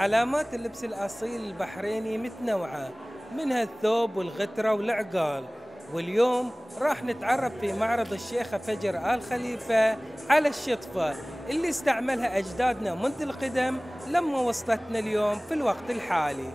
علامات اللبس الأصيل البحريني متنوعة منها الثوب والغترة والعقال. واليوم راح نتعرف في معرض الشيخة فجر آل خليفة على الشطفة اللي استعملها أجدادنا منذ القدم لما وصلتنا اليوم في الوقت الحالي.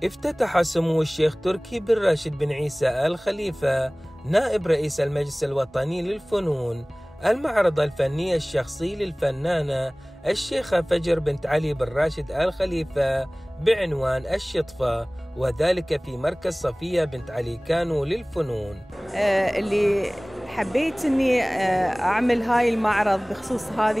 افتتح سمو الشيخ تركي بن راشد بن عيسى آل خليفة نائب رئيس المجلس الوطني للفنون. المعرض الفني الشخصي للفنانة الشيخة فجر بنت علي بن راشد آل خليفة بعنوان الشطفة وذلك في مركز صفية بنت علي كانو للفنون. آه اللي حبيت إني آه أعمل هاي المعرض بخصوص هذا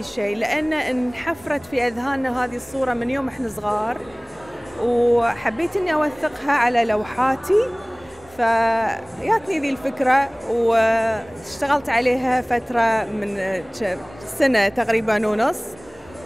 الشيء لأن انحفرت في أذهاننا هذه الصورة من يوم إحنا صغار وحبيت إني أوثقها على لوحاتي فجاتني ذي الفكرة واشتغلت عليها فترة من سنة تقريبا ونص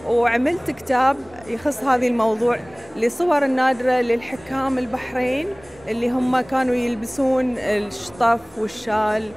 وعملت كتاب يخص هذا الموضوع لصور النادرة للحكام البحرين اللي هم كانوا يلبسون الشطف والشال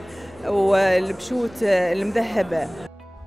والبشوت المذهبة.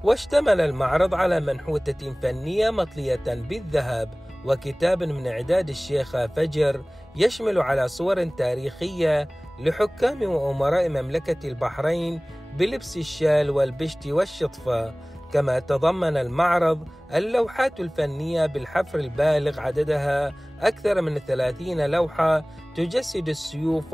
واشتمل المعرض على منحوتة فنية مطلية بالذهب وكتاب من إعداد الشيخة فجر يشمل على صور تاريخية لحكام وأمراء مملكة البحرين بلبس الشال والبشت والشطفة كما تضمن المعرض اللوحات الفنية بالحفر البالغ عددها أكثر من ثلاثين لوحة تجسد السيوف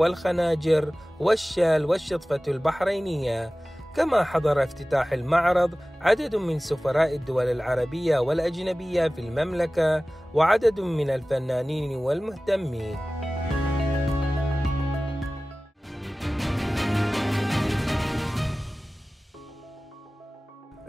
والخناجر والشال والشطفة البحرينية. كما حضر افتتاح المعرض عدد من سفراء الدول العربية والأجنبية في المملكة وعدد من الفنانين والمهتمين.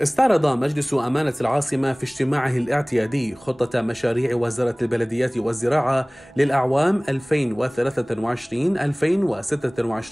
استعرض مجلس أمانة العاصمة في اجتماعه الاعتيادي خطة مشاريع وزارة البلديات والزراعة للأعوام 2023-2026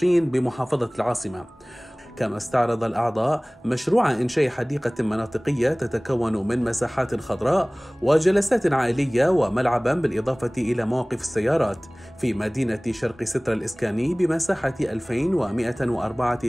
بمحافظة العاصمة. كما استعرض الأعضاء مشروع إنشاء حديقة مناطقية تتكون من مساحات خضراء وجلسات عائلية وملعبا بالإضافة إلى مواقف السيارات. في مدينة شرق ستر الإسكاني بمساحة 2104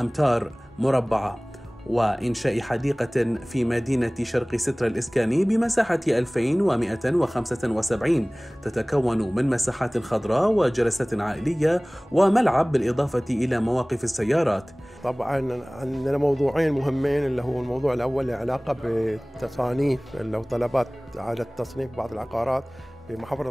أمتار مربعة. وإنشاء حديقة في مدينة شرق ستر الإسكاني بمساحة 2175 تتكون من مساحات خضراء وجلسات عائلية وملعب بالإضافة إلى مواقف السيارات. طبعا عندنا موضوعين مهمين اللي هو الموضوع الأول له علاقة بتصانيف لو طلبات على تصنيف بعض العقارات في محافظة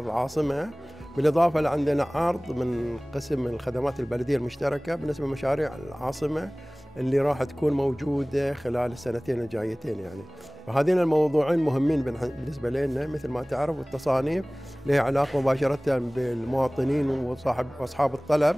العاصمة. بالإضافة لعندنا عرض من قسم الخدمات البلدية المشتركة بالنسبة لمشاريع العاصمة اللي راح تكون موجودة خلال السنتين الجايتين يعني. فهذين الموضوعين مهمين بالنسبة لنا مثل ما تعرف التصانيف لها علاقة مباشرة بالمواطنين وصاحب وأصحاب الطلب.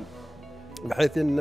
بحيث إن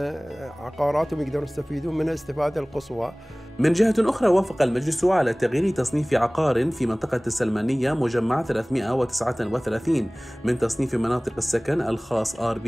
عقاراتهم يقدرون يستفيدون منها الاستفاده القصوى. من جهة أخرى وافق المجلس على تغيير تصنيف عقار في منطقة السلمانية مجمع 339 من تصنيف مناطق السكن الخاص RB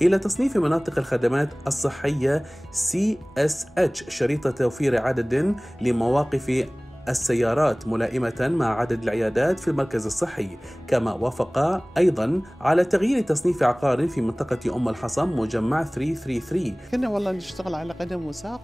إلى تصنيف مناطق الخدمات الصحية CSH شريط توفير عدد لمواقف السيارات ملائمة مع عدد العيادات في المركز الصحي كما وافق أيضا على تغيير تصنيف عقار في منطقة أم الحصم مجمع 333 كنا والله نشتغل على قدم وساق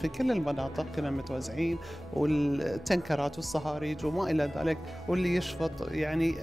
في كل المناطق كنا متوزعين والتنكرات والصهاريج وما إلى ذلك واللي يشفط يعني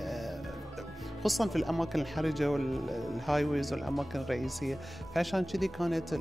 خصوصا في الأماكن الحرجة والهايويز والأماكن الرئيسية. فعشان كذي كانت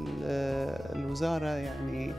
الوزارة يعني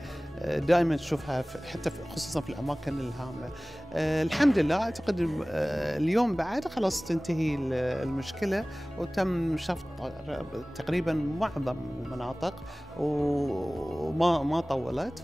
دائما تشوفها حتى خصوصا في الأماكن الهامة. الحمد لله أعتقد اليوم بعد خلاص تنتهي المشكلة وتم شفط تقريبا معظم المناطق وما ما طولت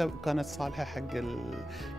وكانت صالحة حق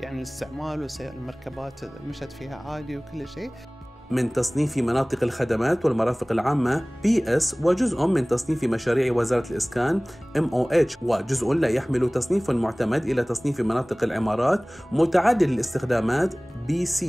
يعني الاستعمال والمركبات مشت فيها عادي وكل شيء. من تصنيف مناطق الخدمات والمرافق العامة PS وجزء من تصنيف مشاريع وزارة الإسكان MOH وجزء لا يحمل تصنيف معتمد إلى تصنيف مناطق العمارات متعدد الاستخدامات BC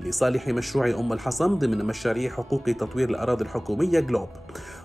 لصالح مشروع أم الحصم ضمن مشاريع حقوق تطوير الأراضي الحكومية جلوب.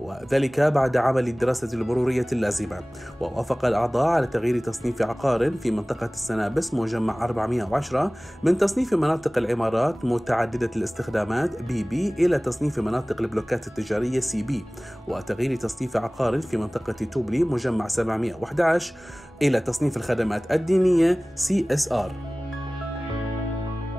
وذلك بعد عمل الدراسة المرورية اللازمة. ووافق الأعضاء على تغيير تصنيف عقار في منطقة السنابس مجمع 410 من تصنيف مناطق العمارات متعددة الاستخدامات BB إلى تصنيف مناطق البلوكات التجارية CB وتغيير تصنيف عقار في منطقة توبلي مجمع 711 إلى تصنيف الخدمات الدينية CSR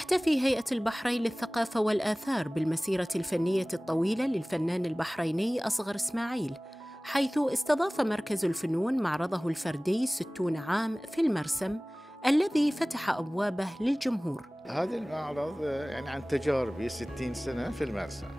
تحتفي هيئة البحرين للثقافة والآثار بالمسيرة الفنية الطويلة للفنان البحريني أصغر إسماعيل حيث استضاف مركز الفنون معرضه الفردي ستون عام في المرسم الذي فتح أبوابه للجمهور. هذا المعرض يعني عن تجاربي 60 سنة في المرسم.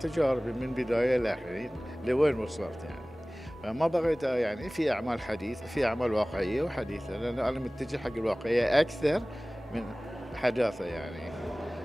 تجاربي من بداية لحين لوين وصلت يعني؟ فما بغيت يعني في أعمال حديثة في أعمال واقعية وحديثة لأن أنا متجه حق الواقعية أكثر من حداثة يعني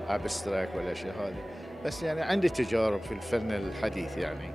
أبستراك والأشياء هذه بس يعني عندي تجارب في الفن الحديث يعني.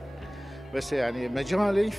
بس يعني مجالي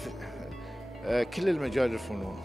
كل المجال الفنون.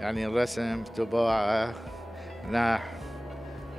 يعني رسم طباعة نح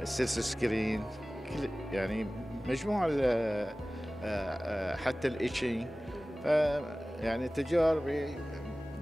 سلس سكرين كل يعني مجموعة آه، آه، حتى الإيتشي يعني تجاربي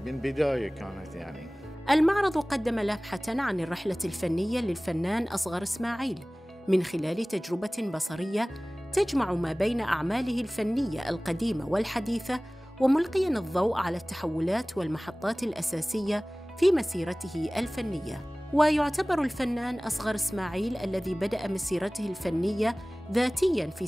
من بداية كانت يعني. المعرض قدم لمحة عن الرحلة الفنية للفنان أصغر إسماعيل. من خلال تجربة بصرية تجمع ما بين أعماله الفنية القديمة والحديثة وملقيا الضوء على التحولات والمحطات الأساسية في مسيرته الفنية. ويعتبر الفنان أصغر إسماعيل الذي بدأ مسيرته الفنية ذاتيا في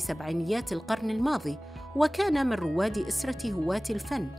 سبعينيات القرن الماضي وكان من رواد أسرة هواة الفن.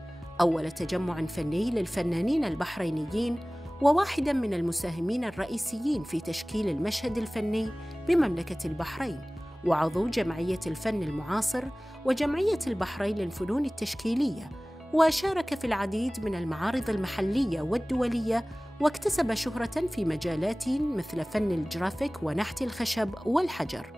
أول تجمع فني للفنانين البحرينيين وواحدا من المساهمين الرئيسيين في تشكيل المشهد الفني بمملكة البحرين وعضو جمعية الفن المعاصر وجمعية البحرين للفنون التشكيلية وشارك في العديد من المعارض المحلية والدولية واكتسب شهرة في مجالات مثل فن الجرافيك ونحت الخشب والحجر.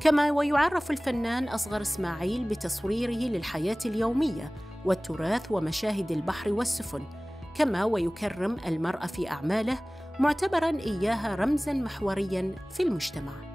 كما ويعرف الفنان أصغر إسماعيل بتصويره للحياة اليومية والتراث ومشاهد البحر والسفن كما ويكرم المرأة في أعماله معتبرا إياها رمزا محوريا في المجتمع.